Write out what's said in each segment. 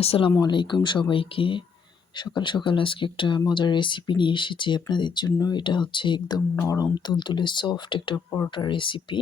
আসসালামু আলাইকুম সবাইকে। সকাল সকাল আজকে একটা মজার রেসিপি নিয়ে এসেছি আপনাদের জন্য। এটা হচ্ছে একদম নরম, তুলতুলে সফট একটা পরোটার রেসিপি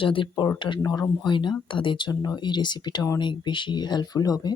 যাদের পরোটার নরম হয় না, তাদের জন্য এই রেসিপিটা অনেক বেশি হেল্পফুল হবে।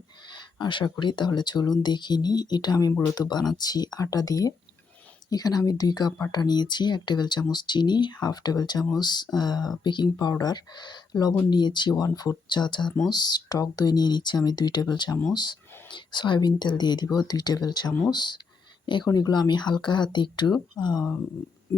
আশা করি তাহলে চলুন দেখিনি এটা আমি মূলত বানাচ্ছি আটা দিয়ে। এখানে আমি দুই কাপ আটা নিয়েছি, এক টেবিল চামচ চিনি, হাফ টেবিল চামচ বেকিং পাউডার, লবণ নিয়েছি ওয়ান ফোর চা চামচ, টক দই নিয়ে নিচ্ছি আমি দুই টেবিল চামচ, সয়াবিন তেল দিয়ে দিব দুই টেবিল চামচ। এখন এগুলো আমি হালকা হাতে একটু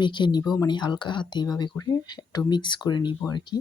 মেখে নিব মানে হালকা হাতে এভাবে করে একটু মিক্স করে নিব আর কি।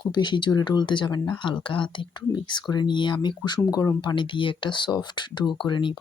খুব বেশি জোরে ডলতে যাবেন না, হালকা হাতে একটু মিক্স করে নিয়ে আমি কুসুম গরম পানি দিয়ে একটা সফট ডো করে নিব।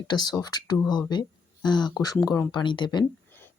একটা সফট ডো হবে। কুসুম গরম পানি দেবেন।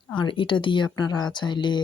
আর এটা দিয়ে আপনারা চাইলে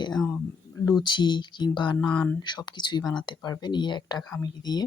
লুচি কিংবা নান সব কিছুই বানাতে পারবেন এই একটা খামির দিয়ে।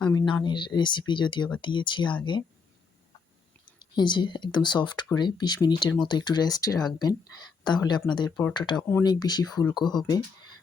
আমি নানের রেসিপি যদিও বা দিয়েছি আগে। এই যে একদম সফট করে বিশ মিনিটের মতো একটু রেস্টে রাখবেন। তাহলে আপনাদের পরোটাটা অনেক বেশি ফুলকো হবে।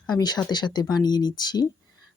আমি সাথে সাথে বানিয়ে নিচ্ছি।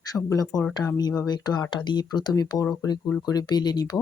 সবগুলো পরোটা আমি এভাবে একটু আটা দিয়ে প্রথমে বড় করে গোল করে বেলে নিব।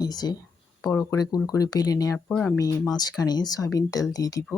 এই যে বড় করে গুল করে বেলে নেওয়ার পর আমি মাঝখানে সয়াবিন তেল দিয়ে দিব।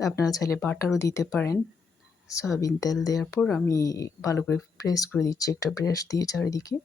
আপনারা চাইলে বাটারও দিতে পারেন। সয়াবিন তেল দেওয়ার পর আমি ভালো করে প্রেস করে দিচ্ছি একটা ব্রাশ দিয়ে চারিদিকে।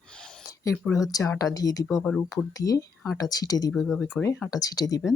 এরপরে হচ্ছে আটা দিয়ে দিব আবার উপর দিয়ে। আটা ছিটে দিব এভাবে করে, আটা ছিটে দিবেন।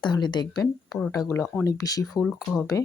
তাহলে দেখবেন পরোটাগুলো অনেক বেশি ফুলকো হবে,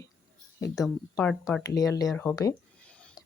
একদম পার্ট পার্ট লেয়ার লেয়ার হবে।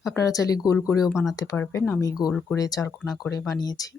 আপনারা চাইলে গোল করেও বানাতে পারবেন। আমি গোল করে চারকোনা করে বানিয়েছি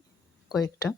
কয়েকটা।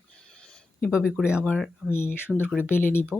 এভাবে করে আবার আমি সুন্দর করে বেলে নিব।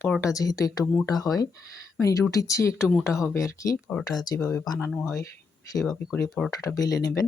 পরোটা যেহেতু একটু মোটা হয় মানে রুটির চেয়ে একটু মোটা হবে আর কি। পরোটা যেভাবে বানানো হয়, সেভাবে করে পরোটাটা বেলে নেবেন।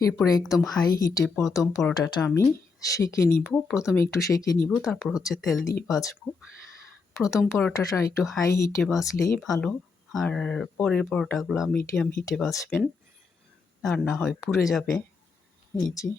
এরপরে একদম হাই হিটে প্রথম পরোটাটা আমি সেঁকে নিব। প্রথমে একটু সেঁকে নিব, তারপর হচ্ছে তেল দিয়ে বাজবো প্রথম পরোটাটা একটু হাই হিটে বাজলেই ভালো। আর পরের পরোটাগুলো মিডিয়াম হিটে বাজবেন আর না হয় পুড়ে যাবে, এই যে।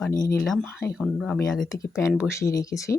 বানিয়ে নিলাম। এখন আমি আগে থেকে প্যান বসিয়ে রেখেছি।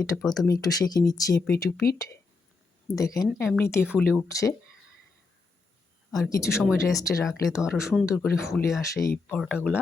এটা প্রথমে একটু সেঁকে নিচ্ছি এপে টু পিঠ দেখেন এমনিতে ফুলে উঠছে। আর কিছু সময় রেস্টে রাখলে তো আরও সুন্দর করে ফুলে আসে এই পরোটাগুলা।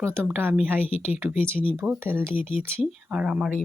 প্রথমটা আমি হাই হিটে একটু ভেজে নিব, তেল দিয়ে দিয়েছি। আর আমার এই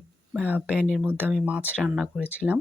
প্যানের মধ্যে আমি মাছ রান্না করেছিলাম।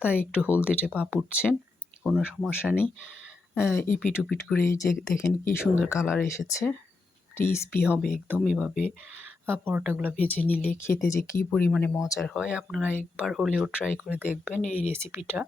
তাই একটু হলদেটে পা উঠছে কোনো সমস্যা নেই। ইপিট উপিট করে যে দেখেন কি সুন্দর কালার এসেছে। ক্রিসপি হবে একদম এভাবে। পরোটাগুলো ভেজে নিলে খেতে যে কী পরিমাণে মজার হয়, আপনারা একবার হলেও ট্রাই করে দেখবেন এই রেসিপিটা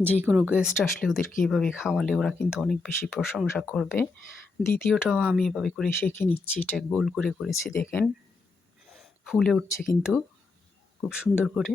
যে কোনো গেস্ট আসলে ওদেরকে এভাবে খাওয়ালে ওরা কিন্তু অনেক বেশি প্রশংসা করবে। দ্বিতীয়টাও আমি এভাবে করে শেখে নিচ্ছি, এটা গোল করে করেছি, দেখেন। ফুলে উঠছে কিন্তু, খুব সুন্দর করে।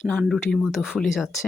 নান রুটির মতো ফুলে যাচ্ছে।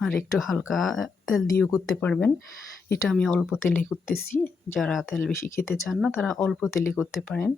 আর একটু হালকা তেল দিয়েও করতে পারবেন। এটা আমি অল্প তেলে করতেছি। যারা তেল বেশি খেতে চান না, তারা অল্প তেলে করতে পারেন।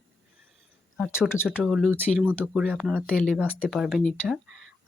আর ছোট ছোট লুচির মতো করে আপনারা তেলে বাঁচতে পারবেন এটা।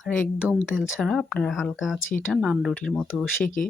আর একদম তেল ছাড়া আপনারা হালকা আছে এটা নান রুটির মতো সেকে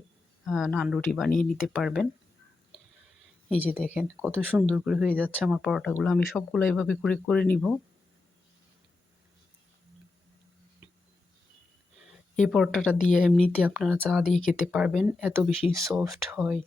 নান রুটি বানিয়ে নিতে পারবেন। এই যে দেখেন, কত সুন্দর করে হয়ে যাচ্ছে আমার পরোটাগুলো। আমি সবগুলো এভাবে করে করে নিব। এই পরোটাটা দিয়ে এমনিতে আপনারা চা দিয়ে খেতে পারবেন। এত বেশি সফট হয়,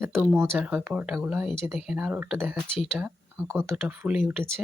এত মজার হয় পরোটাগুলো। এই যে দেখেন আরও একটা দেখাচ্ছি এটা, কতটা ফুলে উঠেছে।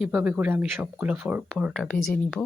এভাবে করে আমি সবগুলো পরোটা ভেজে নিব।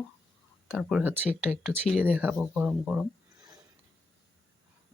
তারপরে হচ্ছে একটা একটু ছিঁড়ে দেখাবো গরম গরম।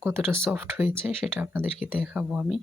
কতটা সফট হয়েছে সেটা আপনাদেরকে দেখাবো আমি।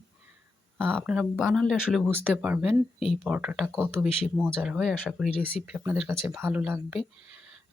আপনারা বানালে আসলে বুঝতে পারবেন এই পরোটাটা কত বেশি মজার হয়। আশা করি রেসিপি আপনাদের কাছে ভালো লাগবে।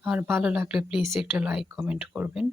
আর ভালো লাগলে প্লিজ একটা লাইক কমেন্ট করবেন।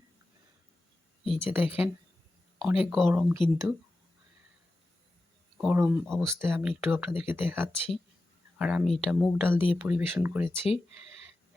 এই যে দেখেন, অনেক গরম কিন্তু। গরম অবস্থায় আমি একটু আপনাদেরকে দেখাচ্ছি। আর আমি এটা মুগ ডাল দিয়ে পরিবেশন করেছি।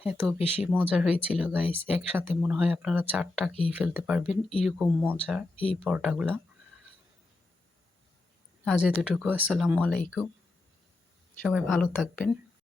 এত বেশি মজার হয়েছিল গাইস একসাথে মনে হয় আপনারা চারটা খেয়ে ফেলতে পারবেন। এরকম মজা এই পরোটাগুলা। আজ এতটুকু আসসালামু আলাইকুম। সবাই ভালো থাকবেন।